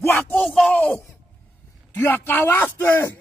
¡Guacuco! ¡Te acabaste!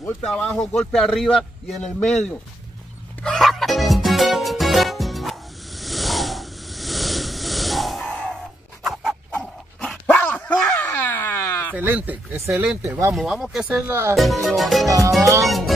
Golpe abajo, golpe arriba y en el medio. Excelente, excelente. Vamos, vamos que se la lo acabamos.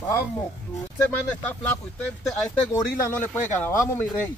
Vamos, este man está flaco. Usted- a este gorila no le puede ganar. Vamos, mi rey.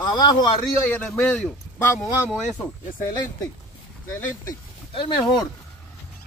Abajo, arriba y en el medio. Vamos, vamos, eso. Excelente, excelente. El mejor.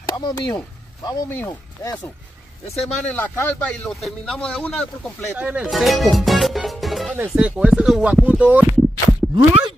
Vamos, mijo. Vamos, mijo. Eso. Ese man en la calva y lo terminamos de una vez por completo. Está en el seco. Está en el seco. Ese es el Huacundo hoy.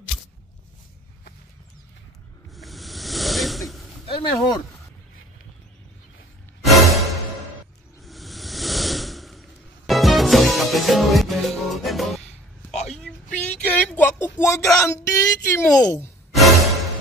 Grandísimo!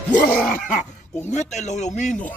Con este lo domino.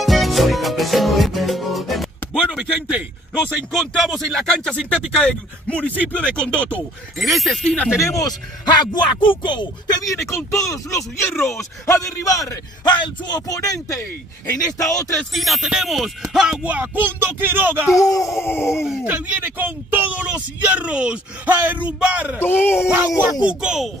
Bueno, mi gente, nos encontramos en la cancha sintética del municipio de Condoto. En esta esquina tenemos a Guacuco, que viene con todos los hierros a derribar a el- su oponente. En esta otra esquina tenemos a Guacundo Quiroga, que viene con todos los hierros a derrumbar a Guacuco.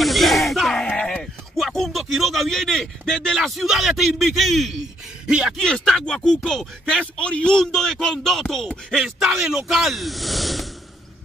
Aquí está. Guacundo Quiroga viene desde la ciudad de Timbiquí. Y aquí está Guacuco, que es oriundo de Condoto. Está de local.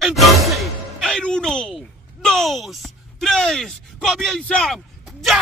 Entonces, en uno, dos, tres, comienza ya.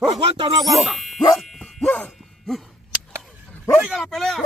¿Aguanta o no aguanta? ¡Siga la pelea!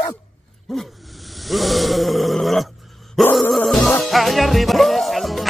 Allá arriba de salud.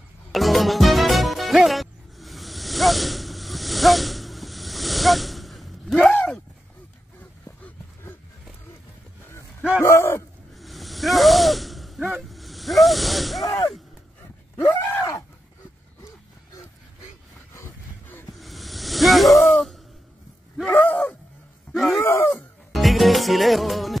Tigres y leones.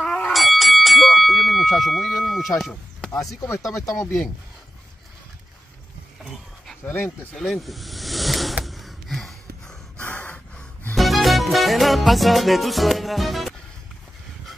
Muy bien, mi muchacho, muy bien, mi muchacho. Así como estamos, estamos bien. Excelente, excelente. En la panza de tu suegra.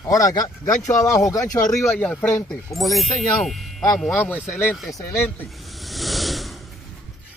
Ahora, ga- gancho abajo, gancho arriba y al frente, como le he enseñado. Vamos, vamos, excelente, excelente.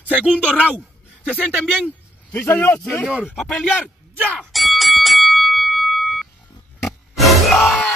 Segundo round. ¿Se sienten bien? Sí, señor, señor. ¡A pelear! ¡Ya! Aterrizan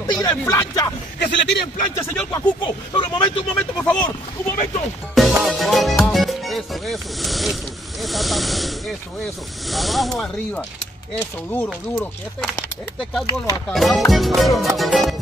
le tira en plancha. Que se le tira en plancha, señor Guacuco. Pero un momento, un momento, por favor. Un momento. Vamos. Eso, eso, eso, exactamente, eso, eso. Abajo, arriba. Eso, duro, duro. Que este, este lo acabamos.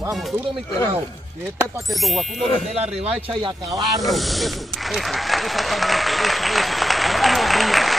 Vamos, duro mi pelado. Que este es para que Don Joaquín nos dé la revancha y acabarlo. Eso, eso, exactamente, eso, eso. Abajo, arriba.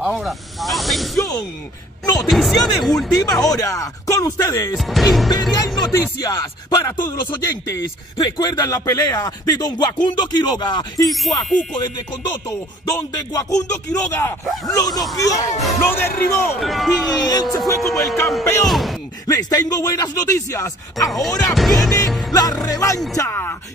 Ahora. ¡Atención! Noticia de última hora. Con ustedes, Imperial Noticias. Para todos los oyentes, recuerdan la pelea de Don Guacundo Quiroga y Guacuco desde Condoto, donde Guacundo Quiroga lo noqueó, lo derribó y él se fue como el campeón. Les tengo buenas noticias. Ahora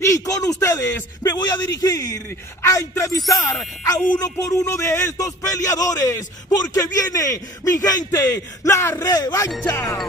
Y con ustedes me voy a dirigir a entrevistar a uno por uno de estos peleadores. Porque viene, mi gente, la revancha.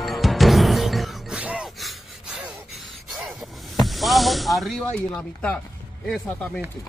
Abajo, arriba y en la mitad. Exactamente.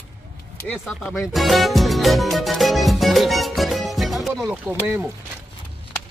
Exactamente. Este calvo nos lo comemos.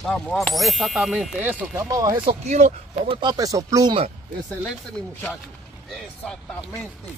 Vamos, vamos, exactamente. Eso, que vamos a bajar esos kilos. Vamos a para peso pluma. Excelente, mi muchacho. Exactamente.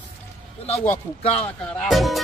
Una guacucada, carajo.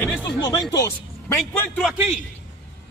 En estos momentos me encuentro aquí,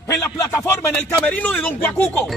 en la plataforma, en el camerino de Don Guacuco.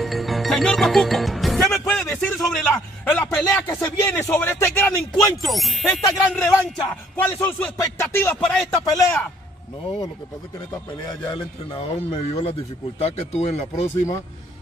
Señor Guacuco, ¿qué me puede decir sobre la, la pelea que se viene, sobre este gran encuentro, esta gran revancha? ¿Cuáles son sus expectativas para esta pelea? No, lo que pasa es que en esta pelea ya el entrenador me vio la dificultad que tuve en la próxima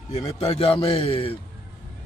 y en esta ya me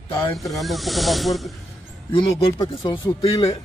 está entrenando un poco más fuerte y unos golpes que son sutiles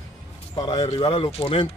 para derribar al oponente.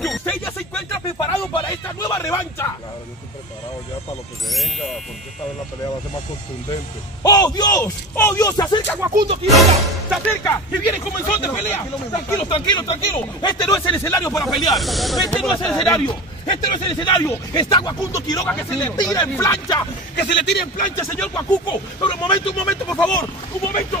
Que usted ya se encuentra preparado para esta nueva revancha. Claro, yo estoy preparado ya para lo que se venga, porque esta vez la pelea va a ser más contundente. ¡Oh Dios! ¡Oh Dios! Se acerca Guacundo Quiroga. Se acerca y viene como el sol de pelea. Tranquilo, tranquilo, tranquilo. Este no es el escenario para pelear. Este no es el escenario. Este no es el escenario. Está Guacundo Quiroga que se le tira en plancha. Que se le tira en plancha, señor Guacuco. Pero un momento, un momento, por favor. Un momento.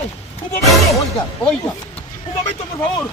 Un momento. Oiga, oiga. Un momento, por favor.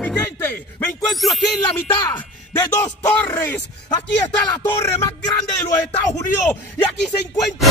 Mi gente, me encuentro aquí en la mitad de dos torres. Aquí está la torre más grande de los Estados Unidos. Y aquí se encuentra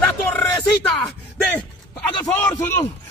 la torrecita de... Haga el favor.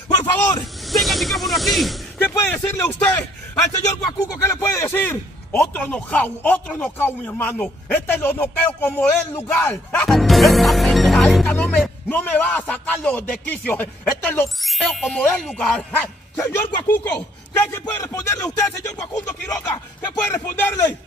Por favor, tenga el micrófono aquí. ¿Qué puede decirle usted al señor Guacuco? ¿Qué le puede decir? Otro knockout, otro knockout, mi hermano. Este lo noqueo como es lugar. Esta pendejadita no me, no me va a sacar los de quicio. Este lo noqueo como es lugar. Señor Guacuco, ¿qué, qué puede responderle usted, señor Guacundo Quiroga? ¿Qué puede responderle?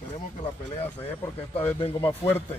Esperemos que la pelea se dé porque esta vez vengo más fuerte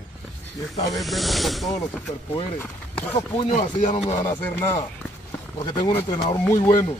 y esta vez vengo con todos los superpoderes. Esos puños así ya no me van a hacer nada porque tengo un entrenador muy bueno.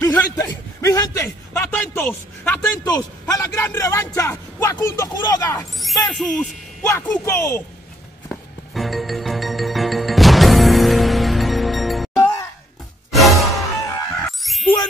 Mi gente, mi gente, atentos, atentos a la gran revancha. Guacundo Quiroga versus Guacuco.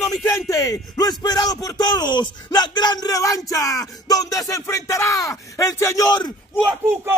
Bueno, mi gente, lo esperado por todos, la gran revancha, donde se enfrentará el señor Guacuco.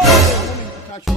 muchacho,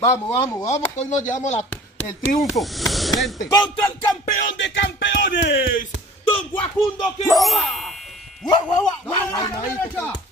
vamos. Vamos, vamos, hoy nos llevamos la- el triunfo. Excelente. Contra el campeón de campeones, Don Guacundo Quiroga.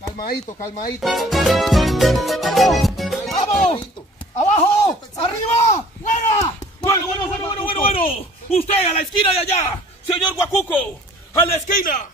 Calmadito, calmadito, calmadito. ¡Vamos! ¡Abajo! ¡Arriba! Bueno, bueno, bueno, bueno, bueno, bueno. Usted a la esquina de allá, señor Guacuco. A la esquina.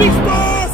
¿Listos?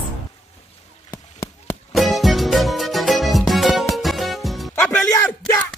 ¡A pelear! ¡Ya!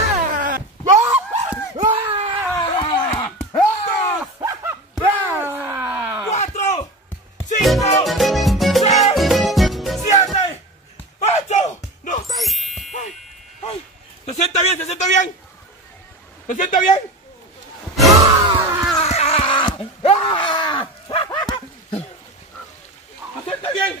Siente bien?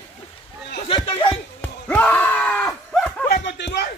¿Se siente bien? ¡Ah! Voy a continuar.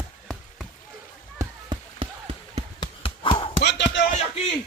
¿Cuánto te vaya aquí?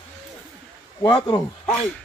Cuatro. ¡Ay!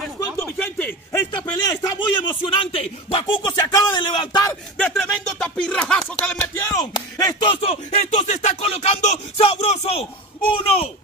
Les cuento, mi gente, esta pelea está muy emocionante. Bacuco se acaba de levantar de tremendo tapirrajazo que le metieron. Esto, esto se está colocando sabroso. Uno,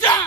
ya.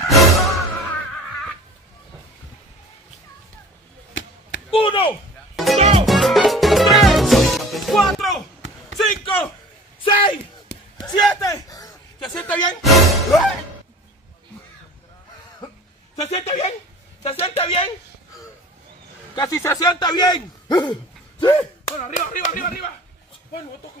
Bueno, me toco.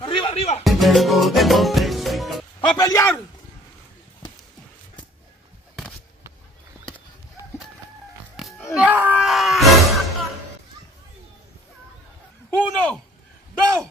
Arriba, arriba. ¡A pelear! Uno, dos.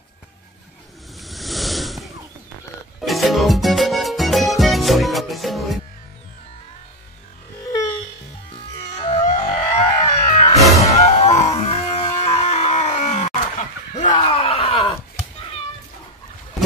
Soy campesino.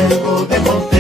Luego de Montes,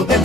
De.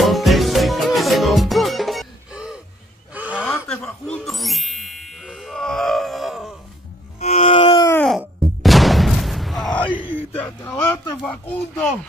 ¡Ay! ¡Te acabaste, Facundo!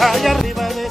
Allá arriba de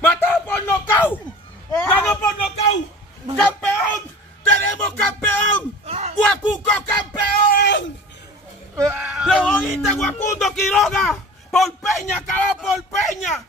¡Matado por nocaut! ¡Ganó por nocaut! ¡Campeón! ¡Tenemos campeón! ¡Guacuco campeón! oíste, Guacundo Quiroga? Por Peña, cabrón, por Peña.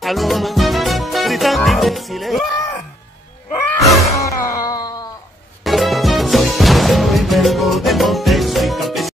Paloma, gritando en silencio. Soy el verbo de